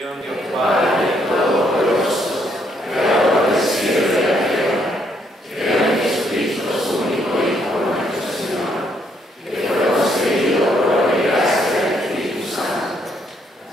misericordia. Dios Padre Todopoderoso, Creador del cielo y de la tierra, crea en Jesucristo, su único Hijo, nuestro Señor, que fue concebido por la gracia del Espíritu Santo,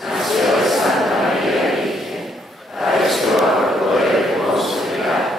nació de Santa María Virgen, padeció bajo el poder de Poncio Pilato,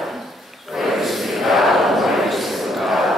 fue crucificado, muerto y sepultado,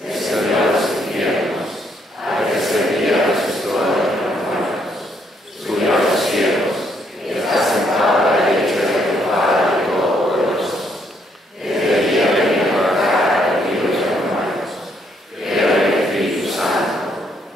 descendió a los infiernos, al tercer día resucitó de los muertos, subió a los cielos, y está sentado a la derecha de tu Padre Todopoderoso. Él debería venir a pagar a los vivos y a los muertos. Creo en el Espíritu Santo,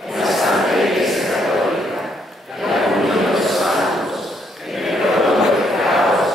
en la Santa Iglesia Católica, en la comunión de los santos, en el perdón de los pecados,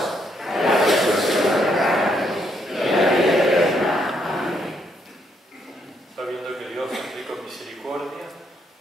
en la resurrección de la carne y en la vida eterna. Amén. Sabiendo que Dios es rico en misericordia,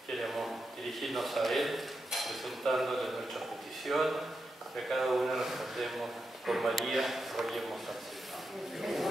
queremos dirigirnos a Él, presentándole nuestras peticiones, y a cada una respondemos por María, roguemos al Señor.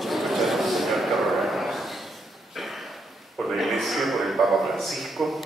Señor que rogamos. Por la Iglesia, por el Papa Francisco,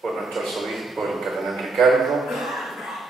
por nuestro arzobispo, el cardenal Ricardo,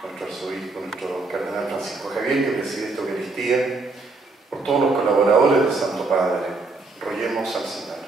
nuestro arzobispo, nuestro cardenal Francisco Javier, que preside esta Eucaristía, por todos los colaboradores de Santo Padre, roguemos al Señor.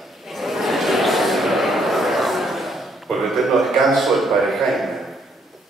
Por el eterno descanso del Padre Jaime,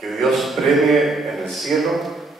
que Dios premie en el cielo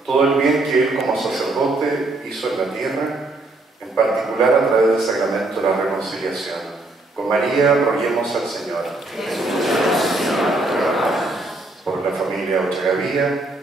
todo el bien que él como sacerdote hizo en la tierra, en particular a través del sacramento de la reconciliación. Con María roguemos al Señor. Por la familia Ochagavía,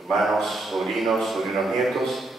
hermanos, sobrinos, sobrinos nietos,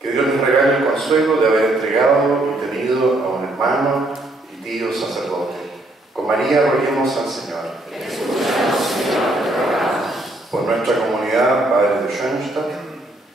que Dios les regale el consuelo de haber entregado y tenido a un hermano y tío sacerdote. Con María roguemos al Señor. Por nuestra comunidad, Padre de Schoenstatt,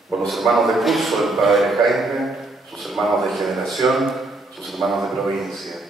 por los hermanos de curso del Padre Jaime, sus hermanos de generación, sus hermanos de provincia.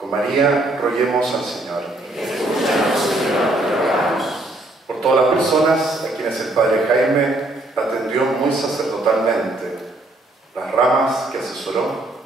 Con María al Señor. Por todas las personas a quienes el Padre Jaime atendió muy sacerdotalmente, las ramas que asesoró,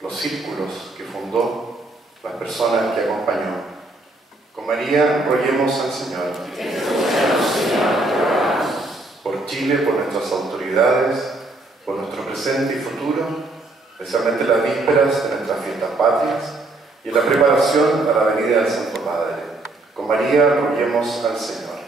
los círculos que fundó, las personas que acompañó. Con María al Señor. Por Chile, por nuestras autoridades, por nuestro presente y futuro, especialmente las vísperas de nuestras fiestas patrias y en la preparación a la venida del Santo Padre. Con María roguemos al Señor.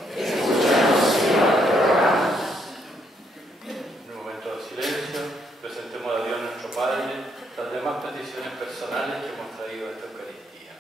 En un momento de silencio, presentemos a Dios nuestro Padre las demás peticiones personales que hemos traído a esta Eucaristía.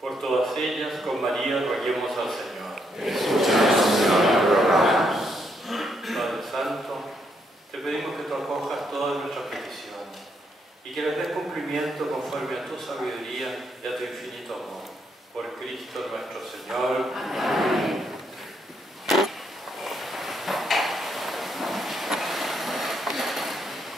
Por todas con María roguemos al Señor. Padre Santo, te pedimos que tú acojas todas nuestras peticiones y que les des cumplimiento conforme a tu sabiduría y a tu infinito amor. Por Cristo nuestro Señor. nuestro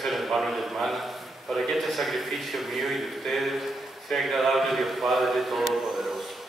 ser hermano y hermana, para que este sacrificio mío y de ustedes sea agradable a Dios Padre Todopoderoso.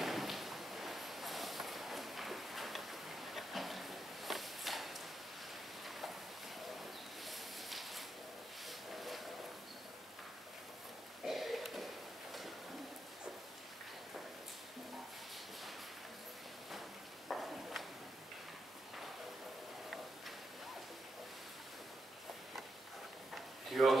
Dios,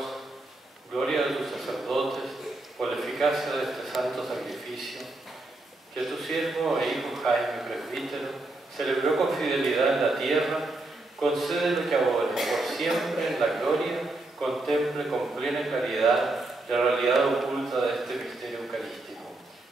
gloria a tus sacerdotes por la eficacia de este santo sacrificio, que tu siervo e hijo Jaime Presbítero celebró con fidelidad en la tierra, concede lo que ahora por siempre en la gloria contemple con plena claridad la realidad oculta de este misterio eucarístico.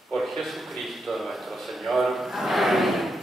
Por Jesucristo nuestro Señor. Amén.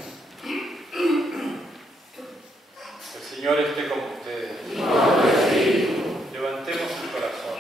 El Señor esté con ustedes. Levantemos el corazón.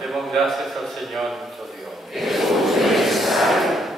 Demos gracias al Señor nuestro Dios.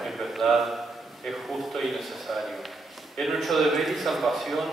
En verdad, es justo y necesario. Es nuestro deber y salvación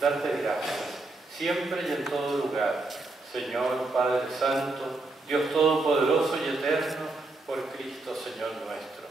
darte gracias, siempre y en todo lugar. Señor Padre Santo, Dios Todopoderoso y Eterno, por Cristo Señor nuestro.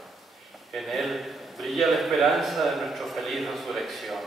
En Él brilla la esperanza de nuestra resurrección.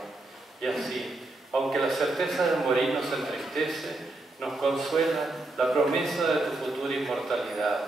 Y así, aunque la certeza de morir nos entristece, nos consuela la promesa de tu futura inmortalidad,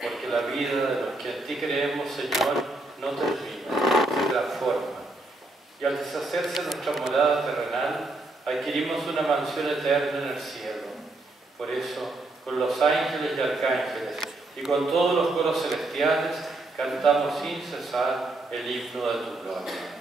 porque la vida de los que en ti creemos, Señor, no termina, se transforma. Y al deshacerse nuestra morada terrenal, adquirimos una mansión eterna en el cielo. Por eso, con los ángeles y arcángeles y con todos los coros celestiales, cantamos sin cesar el himno de tu gloria.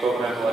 governmental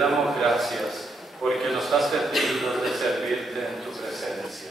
damos gracias porque nos has permitido de servirte en tu presencia.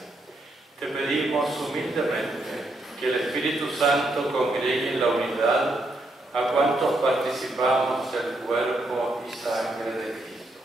Te pedimos humildemente que el Espíritu Santo congregue en la unidad a cuantos participamos del cuerpo y sangre de Cristo.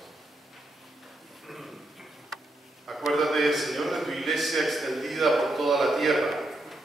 Acuérdate, Señor, de tu iglesia extendida por toda la tierra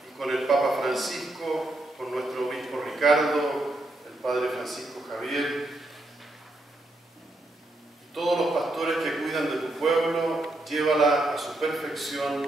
y con el Papa Francisco, con nuestro obispo Ricardo, el Padre Francisco Javier,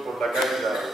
por la caridad.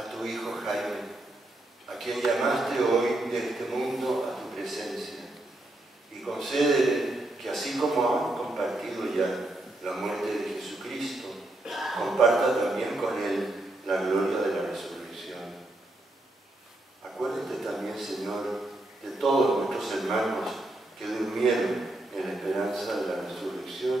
en la esperanza de la resurrección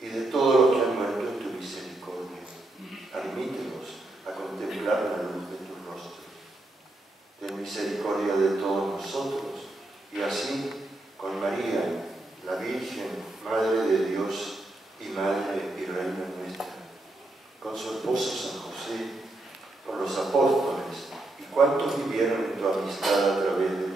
y de todo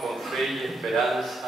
con fe y esperanza.